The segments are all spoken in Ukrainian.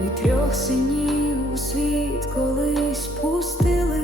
Ви трьох синів у світ колись пустили,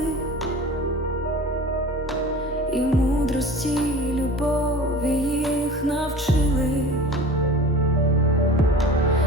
і мудрості любові їх навчили.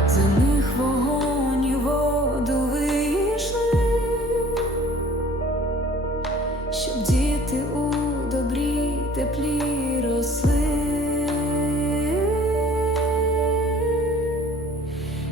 За них вогонь і воду вийшли, щоб діти у добрій теплі росли.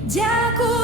Дякує,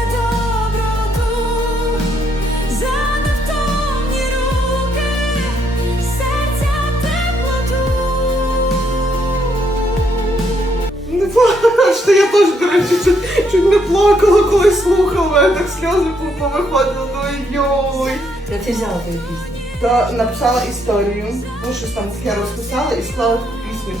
Не я теж, речі, чуть, чуть не плакала, коли слухала, мене так сльози по- повиходили, ну йой. Де ти взяла твою пісню? Та написала історію, ну щось там таке розписала і склала таку пісню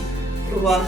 про вас.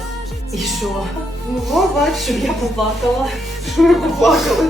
І що? Ну, во, бачиш, Щоб я поплакала. що ми поплакали.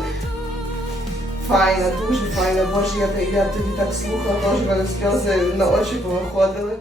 Файна, дуже файна, боже, я, я тобі так слухала, в мене сльози на очі повиходили.